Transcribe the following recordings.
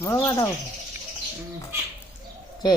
મળવા દાવ છે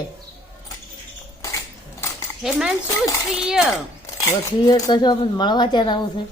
હેમાંશુ થ્રી હવે થ્રી યર કશો આપણે મળવા ક્યાં આવું છે?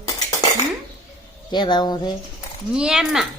ક્યાં આવું છે? ન્યામાં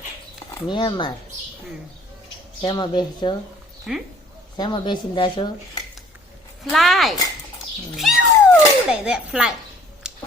મ્યાનમાર? શેમાં બેસશો? શેમાં બેસીને દાશો ફ્લાય. that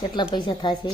કેટલા પૈસા થશે?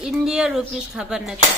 ઇન્ડિયા રૂપીસ ખબર નથી.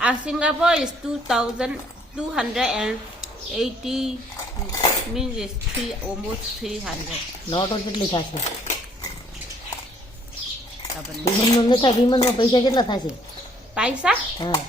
આ Singapore is two thousand two hundred and eighty means is three almost three hundred નોટો કેટલી થશે ખબર નથી વિમાનમાં નતા વિમાનમાં પૈસા કેટલા થશે પૈસા હા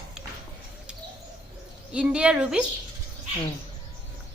ઇન્ડિયા રૂપીસ હા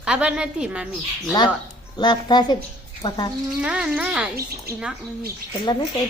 ખબર નથી મમ્મી લાખ લાખ થશે પચાસ ના ના is not મમ્મી કેટલા ને કઈ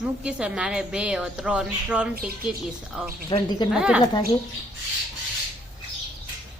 મૂકી છે મારે બે ત્રણ ત્રણ ટિકિટ ઓફ ત્રણ ટિકિટમાં. કેટલા થશે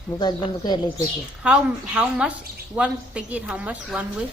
મુકાજ બંધ કે લઈ જશે how how much one ticket how much one way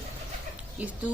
is two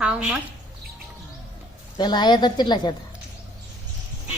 how much? પેલા આયા તો કેટલા છે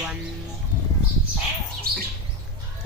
વન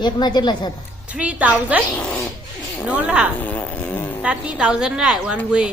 એકના કેટલા છે three three 30,000 right one way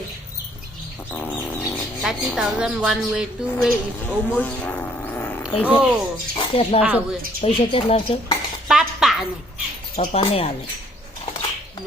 30,000 one way two way is almost पैसे oh, त्यात लावतो आवय. पैसे त्यात लावतो papa ને पप्पा नाही आले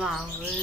વાવે.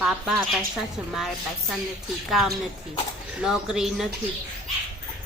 પાપા પૈસા છે મારે પૈસા નથી કામ નથી નોકરી નથી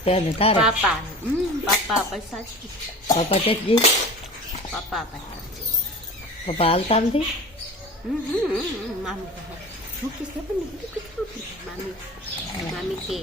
त्याले तारा પાપા હમ, પાપા પૈસા છે पप्पा तेच दे પાપા પૈસા છે પप्पा आलता आलती હમ, હમ, હમ, હમ, મામી કહે. મૂકી છે પણ મૂકી છે, મૂકી છે. મામી મામી કે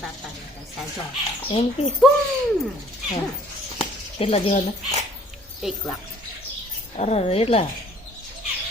પાપા પૈસા જો એમ કે બૂમ! હા. કેટલા જેવાના એક લાખ અરે અરે, એટલા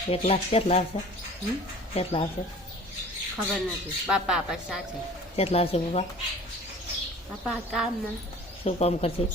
એક લાખ કેટલા આવશે હમ? કેટલા આવશે ખબર નથી પાપા પૈસા છે કેટલા આવશે પપ્પા પાપા કામ ને શું કામ કરશે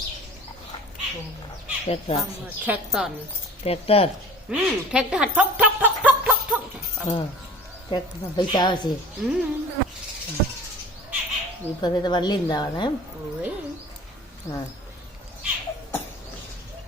ટ્રેક્ટર કામ ટ્રેક્ટર ને ટ્રેક્ટર હમ ટ્રેક્ટર ઠોક ઠોક ઠોક ઠોક ઠોક ઠોક હા ટ્રેક્ટરના પૈસા આવશે હમ એ પછી તમારે લઈને જવાના એમ હા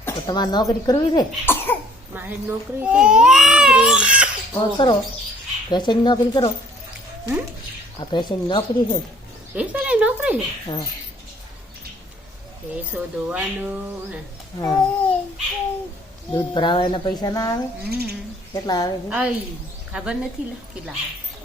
તો તમારે નોકરી કરવી છે મારે નોકરી છે કરો પેશનની નોકરી કરો આ પેશનની નોકરી છે એ નોકરી હા એ શોધવાનું ને હા દૂધ ભરાવે એના પૈસા ના આવે? કેટલા આવે આઈ ખબર નથી લે કેટલા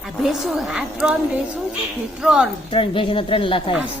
આ ભેંસો આ ત્રણ ભેંસું છે ત્રણ. ત્રણ ભેંસના ત્રણ લાખ આ આવ્યા.